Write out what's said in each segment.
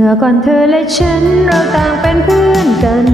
มื่อก่อนเธอและฉันเราต่างเป็นเพื่อนกัน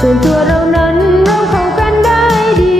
ส่วนตัวเรานั้นเราเข้ากันได้ดี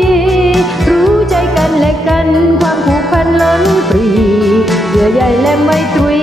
รู้ใจกันและกัน ความผูกพันล้นปรีเยื่อใยและไมตรี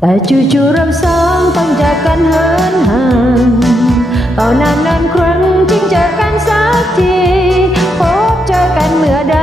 แต่จู่ๆเราสองต้องจากกันเหินห่างต่อนานนานครั้งจึงเจอกันสักที พบเจอกันเมื่อใด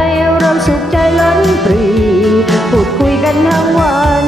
กันทั้งวัน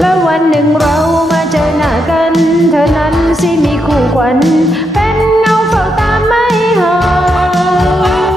แล้ววันหนึ่งเรามาเจอหน้ากัน เธอนั้นสิมีคู่ขวัญเป็นเงาเฝ้าตามไม่ห่าง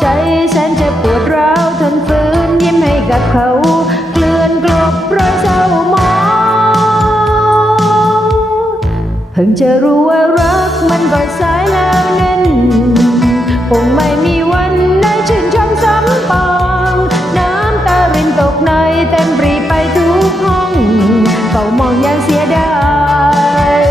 ใจแสนจะปวดร้าวทนฝืนยิ้มให้กับเขาเกลื่อนกลบรอยเศร้ามองเพิ่งจะรู้ว่ารักมันก็สายแล้วนั้นคงไม่มี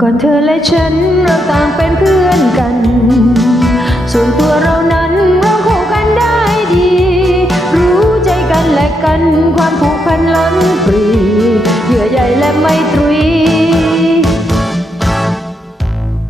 ก่อนเธอและฉันเราต่างเป็นเพื่อนกัน ส่วนตัวเรานั้นเราคู่กันได้ดี รู้ใจกันและกันความผูกพันล้นปรีเยื่อใยและไมตรี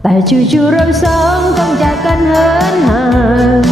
แต่จู่ๆเราสองต้องจากกันเหินห่าง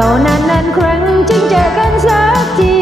ต่อนานนานครั้งจึงเจอกันสักที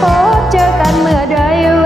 พบเจอกันเมื่อใด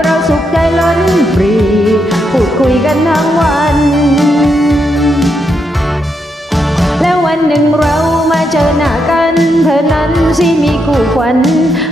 เราสุขใจล้นปรีพูดคุยกันทั้งวัน เจอหน้ากัน เธอนั้นสิมีคู่ขวัญ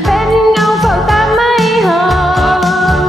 เป็นเงาเฝ้าตามไม่ห่าง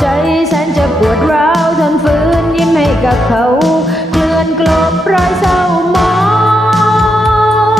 ใจแสนจะปวดร้าวทนฝืนยิ้มให้กับเขาเกลื่อนกลบรอยเศร้ามอ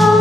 ง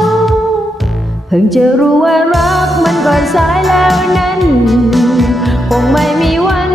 เพิ่งจะรู้ว่ารักมันก่อนสายแล้วนั้น คงไม่มีวัน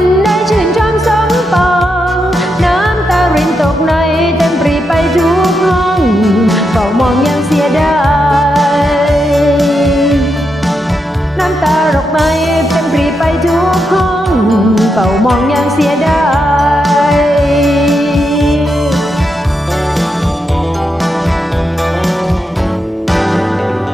น้ำ